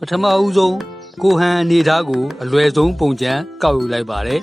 ပထမဦးဆုံးကိုဟန်အနေထားကိုအလွယ်ဆုံးပုံချမ်းကောက်ယူလိုက်ပါတယ်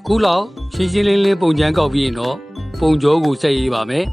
အခုလောက်ရှင်းရှင်းလင်းလင်းပုံချမ်းကောက်ပြီးရင်တော့ပုံကြောကိုဆက်ရေးပါမယ်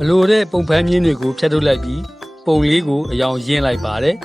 မလိုတဲ့ပုံဖမ်းမြင်းတွေကိုဖြတ်ထုတ်လိုက်ပြီးပုံလေးကိုအယောင်ရင်းလိုက်ပါတယ်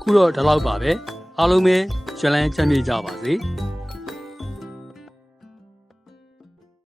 ခုတော့ဒီလောက်ပါပဲအားလုံးပဲကျွမ်းလန်းချမ်းမြေ့ကြပါစေ